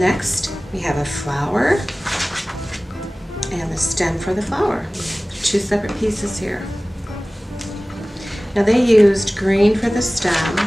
Next, we have a flower and the stem for the flower. Two separate pieces here. Now they used green for the stem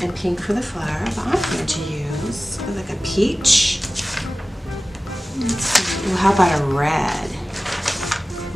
and pink for the flower, but I'm going to use like a peach. Well, how about a red?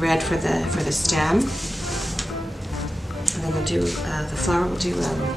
Red for the for the stem. And then we'll do uh, the flower. We'll do um,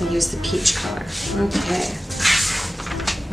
we'll use the peach color. Okay.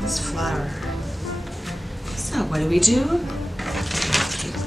This flower. So what do we do?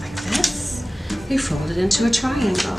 Like this. We fold it into a triangle.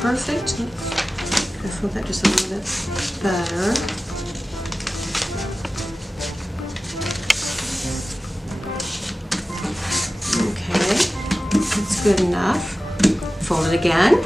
perfect. I fold that just a little bit better. Okay, that's good enough. Fold it again.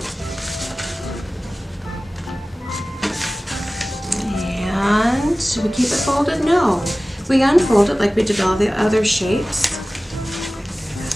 Should we keep it folded? No. We unfold it like we did all the other shapes.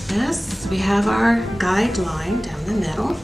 This, we have our guideline down the middle.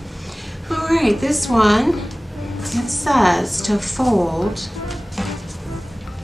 All right, this one, it says to fold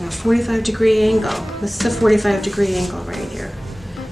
a 45 degree angle. This is a 45 degree angle right here.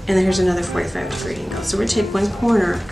And then here's another 45 degree angle. So we're gonna take one corner,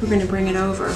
we're gonna bring it over.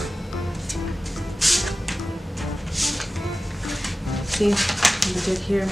See what I did here?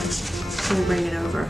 Gonna bring it over.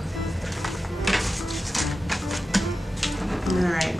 All right.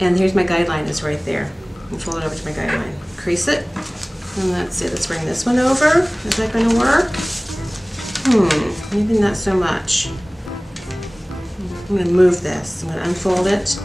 And here's my guideline is right there. And fold it over to my guideline crease it. And let's see, let's bring this one over. Is that gonna work? Hmm, maybe not so much. I'm gonna move this. I'm gonna unfold it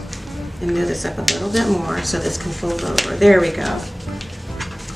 and move this up a little bit more so this can fold over. There we go.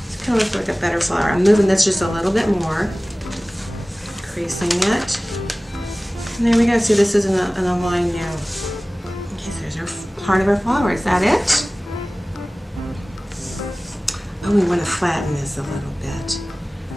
It's kind of looks like a better flower. I'm moving this just a little bit more, creasing it. And there we go. See, this is in a, in a line now. Okay, so there's our part of our flower. Is that it? Oh, we want to flatten this a little bit.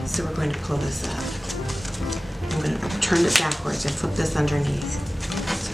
So we're going to pull this up. I'm going to turn it backwards and flip this underneath.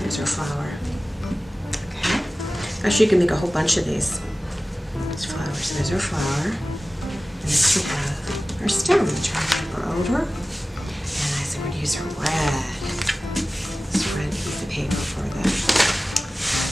So our flower. Okay. Actually, you can make a whole bunch of these. These flowers. There's our flower. And next we have our stem. Turn it over. We're to use our red. This red piece of paper for the,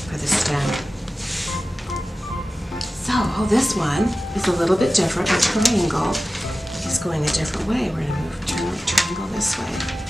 for the stem. So oh, this one is a little bit different. The triangle is going a different way. We're going to move turn the triangle this way.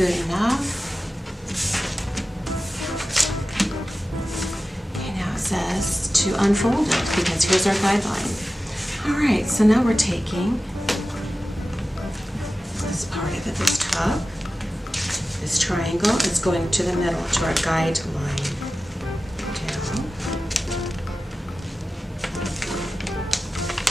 Good enough. Okay, now it says to unfold it because here's our guideline. All right, so now we're taking this part of it, this top, this triangle is going to the middle, to our guide line. Down.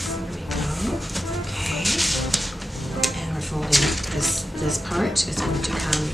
There we go. Okay. And we're folding this, this part is going to come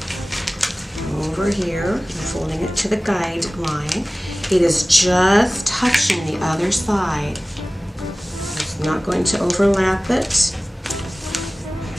over here. I'm folding it to the guide line. It is just touching the other side. It's not going to overlap it.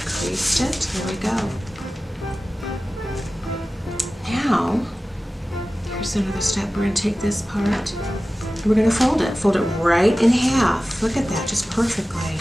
Creased it. There we go now, here's another step. We're to take this part we're going to fold it. Fold it right in half. Look at that, just perfectly.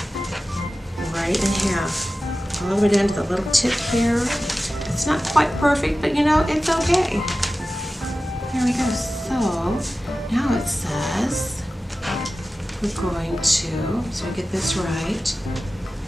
Right in half. All the way down to the little tip here. It's not quite perfect, but you know, it's okay. There we go. So, now it says we're going to, so we get this right,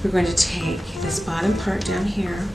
we're going to take this bottom part down here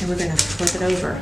and we're going to flip it over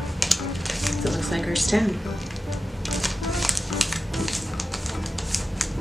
so it looks like our stem.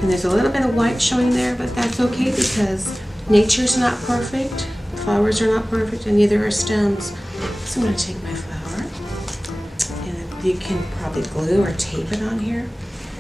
And there's a little bit of white showing there, but that's okay because nature's not perfect, flowers are not perfect, and neither are stems. So I'm going to take my flower, and you can probably glue or tape it on here.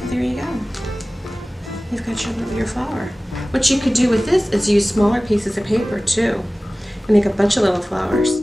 There you go. You've got your, your flower. What you could do with this is use smaller pieces of paper too, and make a bunch of little flowers.